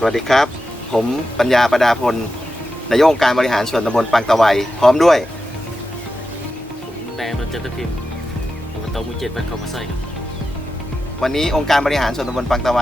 สวัสดีครับ ผมปัญญาประดาพลนายกองค์การบริหารส่วนตำบลปังตะไวพร้อมด้วย ผมนายอานนท์จันทพิมพ์อบตหมู่เจ็ดบ้านเขามาใส่ครับวันนี้องค์การบริหารส่วนตำบลปังตะไว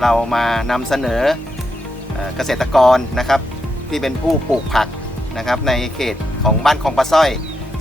เรามานำเสนอเอ่อเกษตรกรนะครับ ที่เป็นผู้ปลูกผักนะครับ ในเขตของบ้านคลองปลาสร้อย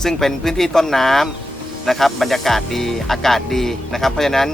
ซึ่งเป็นพื้นที่ต้นน้ำนะครับ บรรยากาศดีอากาศดีนะครับ เพราะฉะนั้น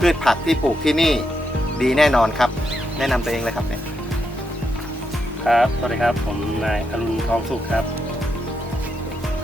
พืชผักที่ปลูกที่นี่ ดีแน่นอนครับ แนะนำตัวเองเลยครับเนี่ยครับ สวัสดีครับ ผมนายอรุณทองสุขครับ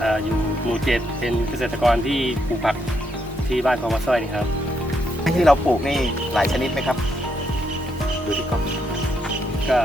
อาอยู่หมู่เจ็ดเป็นเกษตรกรที่ปลูกผักที่บ้านคลองวัดสร้อยนี่ครับ ที่เราปลูกนี่หลายชนิดไหมครับ ดูที่กล้องก็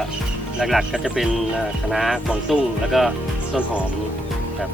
หลักๆก็จะเป็นอ่าคะน้ากวางตุ้ง แล้วก็ต้นหอมครับ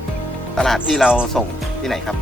ตลาดที่เราส่งที่ไหนครับ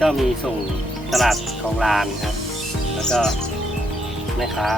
ก็มีส่งตลาดของลานครับ แล้วก็ แม่ค้า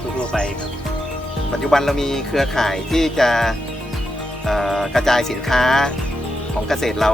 ทั่วๆไปครับ ปัจจุบันเรามีเครือข่ายที่จะเอ่อกระจายสินค้าของเกษตรเรา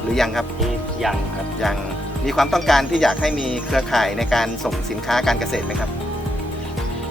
หรือยังครับนี่ยังครับยังมีความต้องการที่อยากให้มีเครือข่ายในการส่งสินค้าการเกษตรไหมครับ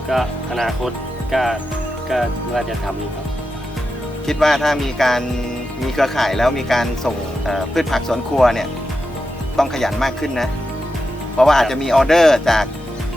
ก็อนาคตก็ก็ว่าจะทำอยู่ครับ คิดว่าถ้ามีการมีเครือข่ายแล้วมีการส่งเอ่อพืชผักสวนครัวเนี่ยต้องขยันมากขึ้นนะ เพราะว่าอาจจะมีออเดอร์จาก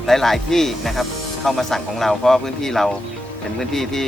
หลาย ๆ ที่นะครับเข้ามาสั่งของเราเพราะพื้นที่เราเป็นพื้นที่ที่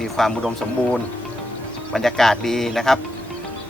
มีความอุดมสมบูรณ์ บรรยากาศดีนะครับ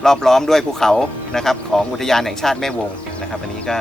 รอบล้อมด้วยภูเขานะครับ ของอุทยานแห่งชาติแม่วงนะครับ อันนี้ก็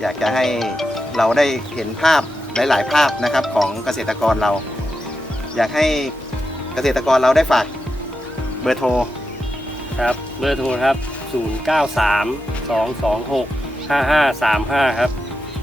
อยากจะให้เราได้เห็นภาพหลาย ๆ ภาพนะครับของเกษตรกรเรา อยากให้เกษตรกรเราได้ฝากเบอร์โทรครับเบอร์โทรครับ 093 226 5535 ครับ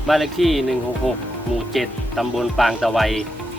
บ้านเลขที่ 166 หมู่ 7 ตำบลปางตะไว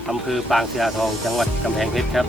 อำเภอปางศิลาทอง จังหวัดกำแพงเพชรครับ